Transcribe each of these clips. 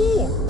Oh,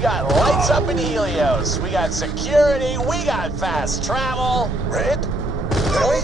We got lights up in Helios. We got security. We got fast travel. Red? Billy?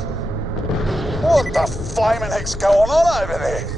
What the flaming heck's going on over there?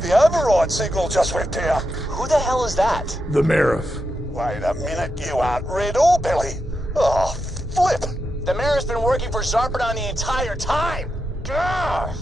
The override signal just went down. Who the hell is that? The Meriff. Wait a minute, you aren't Red or Billy. Oh, flip. The mayor's been working for Zarpedon the entire time. Ugh.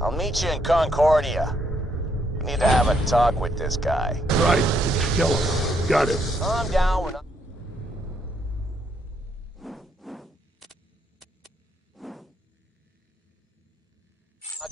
I'll meet you in Concordia. We need to have a talk with this guy. Right. Kill him. Got him. I'm down when Not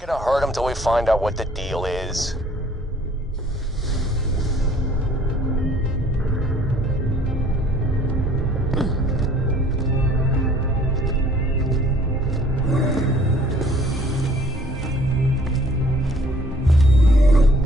gonna hurt him till we find out what the deal is.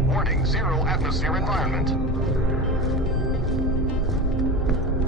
Warning, zero atmosphere environment.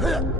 快点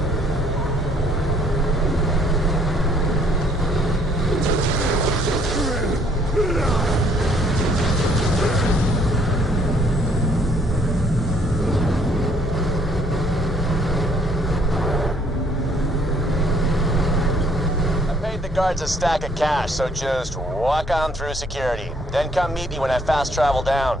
guard's a stack of cash, so just walk on through security. Then come meet me when I fast travel down.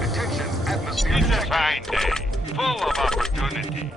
Attention, atmosphere It's a fine day, full of opportunity.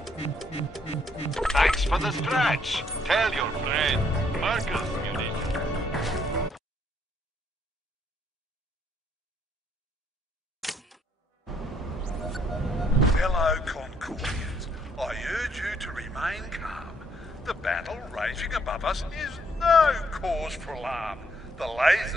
Thanks for the stretch. Tell your friend, Marcus Munition.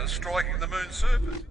Laser striking the moon's surface.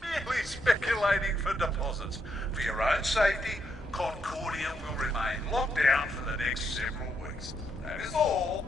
Merely speculating for deposits. For your own safety, Concordia will remain locked down for the next several weeks. That is all.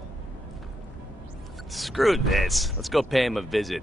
Screw this. Let's go pay him a visit.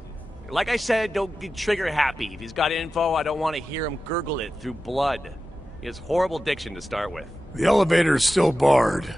Like I said, don't get trigger happy. If he's got info, I don't want to hear him gurgle it through blood. He has horrible diction to start with. The elevator is still barred.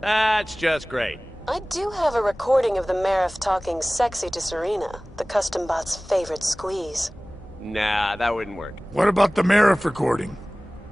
That's just great. I do have a recording of the Meriff talking sexy to Serena, the custom bot's favorite squeeze. Nah, that wouldn't work. What about the Meriff recording?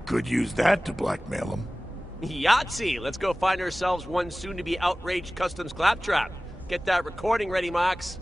Could use that to blackmail him. Yahtzee! Let's go find ourselves one soon to be outraged customs claptrap. Get that recording ready, Mox.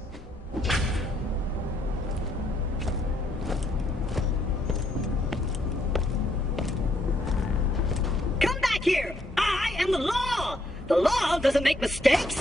The law doesn't make mistakes!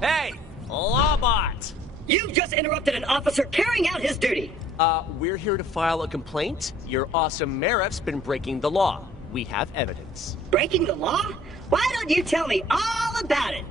Hey! Lawbot! You've just interrupted an officer carrying out his duty! Uh, we're here to file a complaint. Your awesome Meriff's been breaking the law. We have evidence. Breaking the law? Why don't you tell me all about it?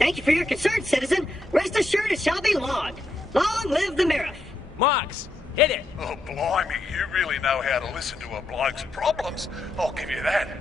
Thank you for your concern, citizen. Rest assured it shall be logged. Long live the Meriff! Mox, hit it! Oh, blimey, you really know how to listen to a bloke's problems. I'll give you that.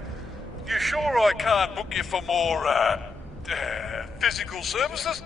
You sure I can't book you for more, uh, uh physical services?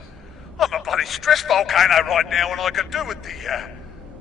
I'm a bloody stress volcano right now and I could do with the, uh,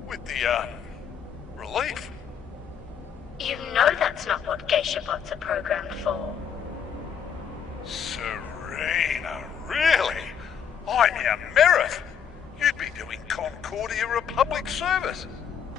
with the, uh, relief. You know that's not what geisha bots are programmed for. Serena, really? I'm your Meriff. You'd be doing Concordia Republic public service.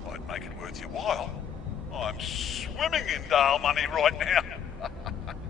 I'd make it worth your while. I'm swimming in Dahl money right now.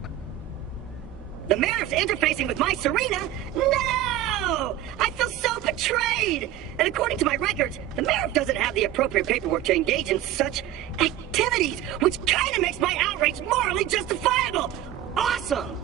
The mayor's interfacing with my Serena? No! I feel so betrayed! And according to my records, the mayor doesn't have the appropriate paperwork to engage in such activities, which kinda makes my outrage morally justifiable! Awesome!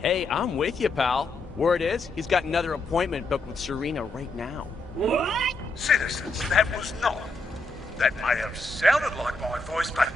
Hey, I'm with you, pal. Word is, he's got another appointment booked with Serena right now. What? Citizens, that was not. That may have sounded like my voice, but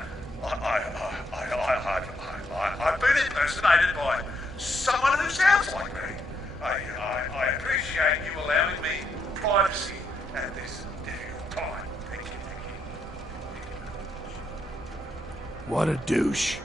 I, I, I, I, I, I, I, I've been impersonated by someone who sounds like me. I, I, I appreciate you allowing me privacy at this difficult time. Thank you, thank you. What a douche.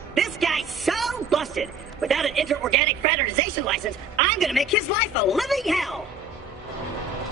Without an inter-organic fraternization license, I'm gonna make his life a living hell!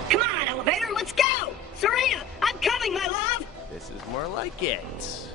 Come on, elevator, let's go! Serena, I'm coming, my love! This is more like it.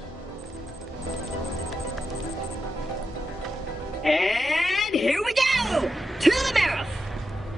And here we go! To the Meriff!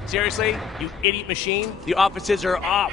Seriously, you idiot machine? The offices are up.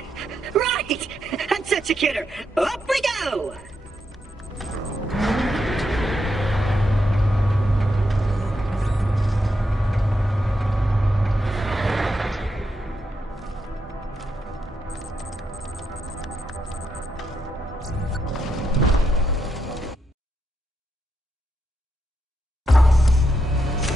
Right! I'm such a kidder. Up we go!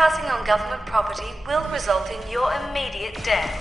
Trespassing on government property will result in your immediate death.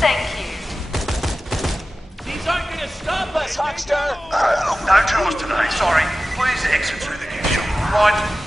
Thank you. These aren't gonna stop us, Huckster! Uh, look, no tours today, sorry. Please exit through the gift shop, right?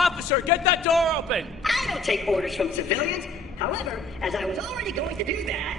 Officer, get that door open! I don't take orders from civilians. However, as I was already going to do that,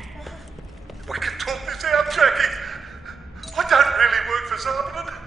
We can talk this out, Jackie. I don't really work for Zarpedon.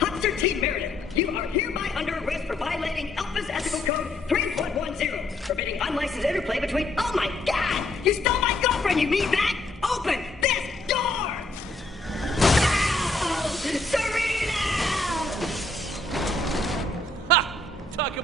Officer T. Meredith, you are hereby under arrest for violating Alpha's Ethical Code 3.10, forbidding unlicensed interplay between. Oh my God! You stole my girlfriend, you mean that? Open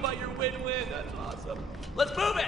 about your win-win. That's awesome. Let's move it!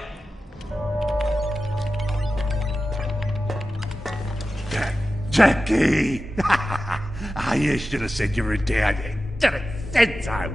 Jack, Jackie! I should have said you were down. Should have said so.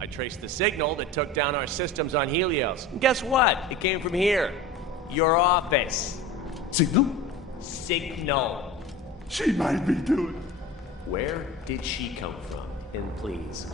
I traced the signal that took down our systems on Helios. And guess what? It came from here. Your office. Signal? Signal. She made me do it. Where did she come from? And please,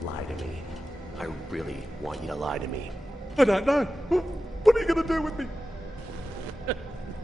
lie to me. I really want you to lie to me. I don't know. What are you gonna do with me?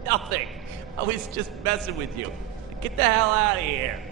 Nothing. I was just messing with you. Get the hell out of here.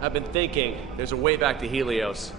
I've been thinking. There's a way back to Helios.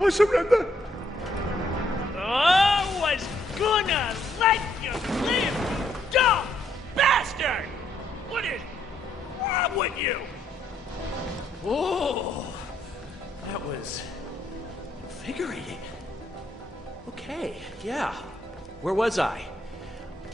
I surrender. Was I?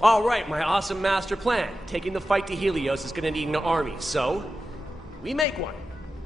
All right, my awesome master plan. Taking the fight to Helios is gonna need an army, so we make one.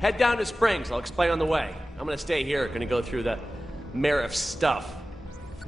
Head down to Springs. I'll explain on the way. I'm gonna stay here. Gonna go through the Meriff stuff.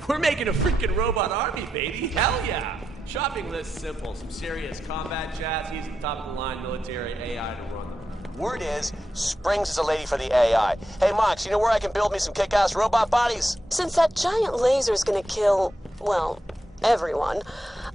We're making a freaking robot army, baby. Hell yeah. Shopping list simple. Some serious combat chassis, and top of the line military AI to run them. Word is, Springs is a lady for the AI. Hey, Mox, you know where I can build me some kick-ass robot bodies? Since that giant laser is gonna kill, well, everyone,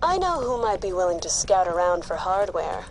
I know who might be willing to scout around for hardware.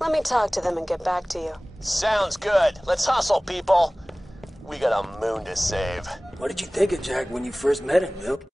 Let me talk to them and get back to you. Sounds good. Let's hustle, people. We got a moon to save. What did you think of Jack when you first met him, Milk?